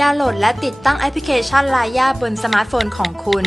ดาวน์โหลดและติดตั้งแอปพลิเคชันลาย่าบนสมาร์ทโฟนของคุณ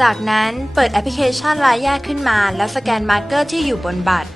จากนั้นเปิดแอปพลิเคชันลาย่าขึ้นมา แล้วสแกนมาร์กเกอร์ที่อยู่บนบัตร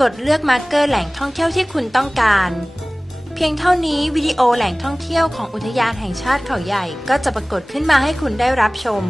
กดเลือกมาร์กเกอร์แหล่งท่องเที่ยวที่คุณต้องการ เพียงเท่านี้วิดีโอแหล่งท่องเที่ยวของอุทยานแห่งชาติเขาใหญ่ก็จะปรากฏขึ้นมาให้คุณได้รับชม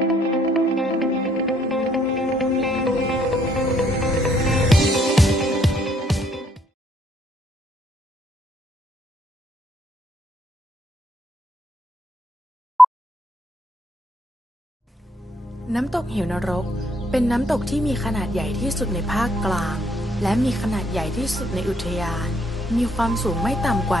น้ำตกเหวนรก เป็นน้ำตกที่มีขนาดใหญ่ที่สุดในภาคกลาง และมีขนาดใหญ่ที่สุดในอุทยาน มีความสูงไม่ต่ำกว่า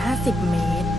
150 เมตร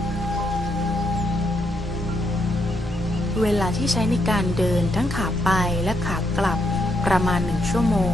เวลาที่ใช้ในการเดินทั้งขาไปและขากลับประมาณหนึ่งชั่วโมง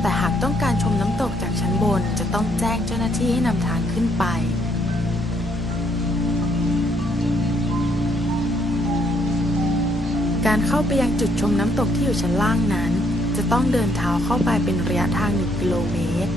แต่หากต้องการชมน้ำตกจากชั้นบนจะต้องแจ้งเจ้าหน้าที่ให้นำทางขึ้นไป การเข้าไปยังจุดชมน้ำตกที่อยู่ชั้นล่างนั้น จะต้องเดินเท้าเข้าไปเป็นระยะทาง 1 กิโลเมตร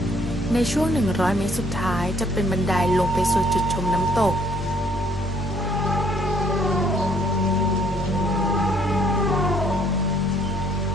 ในช่วง 100 เมตรสุดท้ายจะเป็นบันไดลงไปสู่จุดชมน้ำตก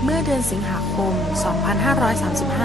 เมื่อเดือนสิงหาคม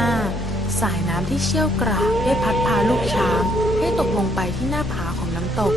2535 สายน้ำที่เชี่ยวกรากได้พัดพาลูกช้าง ให้ตกลงไปที่หน้าผาของน้ำตก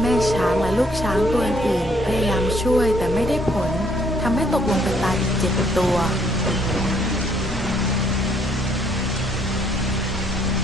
แม่ช้างและลูกช้างตัวอื่นพยายามช่วยแต่ไม่ได้ผลทำให้ตกลงไปตายอีกเจ็ดตัว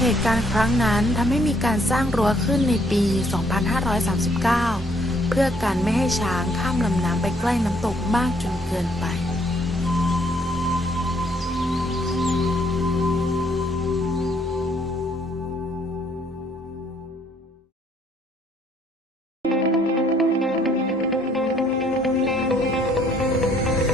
เหตุการณ์ครั้งนั้นทำให้มีการสร้างรั้วขึ้นในปี 2539 เพื่อกันไม่ให้ช้างข้ามลำน้ำไปใกล้น้ำตกมากจนเกินไป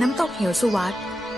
น้ำตกเหวสุวัต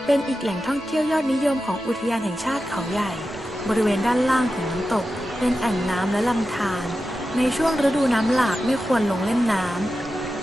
เป็นอีกแหล่งท่องเที่ยวยอดนิยมของอุทยานแห่งชาติเขาใหญ่ บริเวณด้านล่างของน้ำตก เป็นแอ่งน้ำและลำธารในช่วงฤดูน้ำหลากไม่ควรลงเล่นน้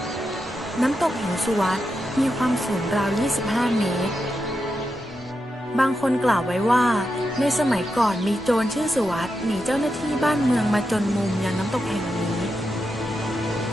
ำ น้ำตกเหวสุวัตมีความสูงราว 25 เมตร บางคนกล่าวไว้ว่า ในสมัยก่อนมีโจรชื่อสุวัตหนีเจ้าหน้าที่บ้านเมืองมาจนมุมยังน้ำตกแห่งนี้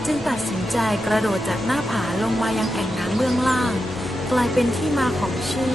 จึงตัดสินใจกระโดดจากหน้าผาลงมายังแอ่งน้ำเบื้องล่าง กลายเป็นที่มาของชื่อ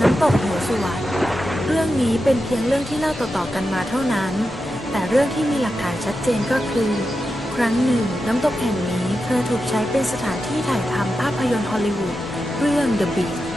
น้ำตกหัวสุวัตเรื่องนี้เป็นเพียงเรื่องที่เล่าต่อๆกันมาเท่านั้น แต่เรื่องที่มีหลักฐานชัดเจนก็คือ ครั้งหนึ่งน้ำตกแห่งนี้เคยถูกใช้เป็นสถานที่ถ่ายทำภาพยนตร์ฮอลลีวูดเรื่อง The Beast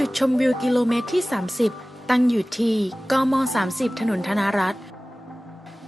จุดชมวิวกิโลเมตรที่ 30 ตั้งอยู่ที่กม 30 ถนนธนารัตน์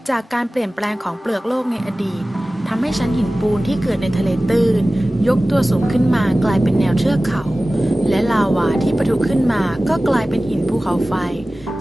จากการเปลี่ยนแปลงของเปลือกโลกในอดีตทำให้ชั้นหินปูนที่เกิดในทะเลตื้น ยกตัวสูงขึ้นมากลายเป็นแนวเทือกเขา และลาวาที่ปะทุขึ้นมาก็กลายเป็นหินภูเขาไฟ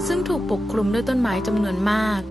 ซึ่งถูกปกคลุมด้วยต้นไม้จำนวนมาก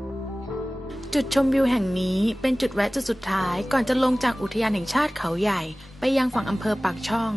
จุดชมวิวแห่งนี้เป็นจุดแวะจุดสุดท้ายก่อนจะลงจากอุทยานแห่งชาติเขาใหญ่ ไปยังฝั่งอำเภอปากช่อง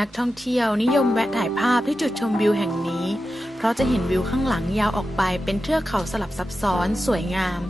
นักท่องเที่ยวนิยมแวะถ่ายภาพที่จุดชมวิวแห่งนี้ เพราะจะเห็นวิวข้างหลังยาวออกไปเป็นเทือกเขาสลับซับซ้อนสวยงาม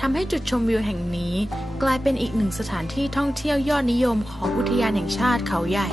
ทำให้จุดชมวิวแห่งนี้ กลายเป็นอีกหนึ่งสถานที่ท่องเที่ยวยอดนิยมของอุทยานแห่งชาติเขาใหญ่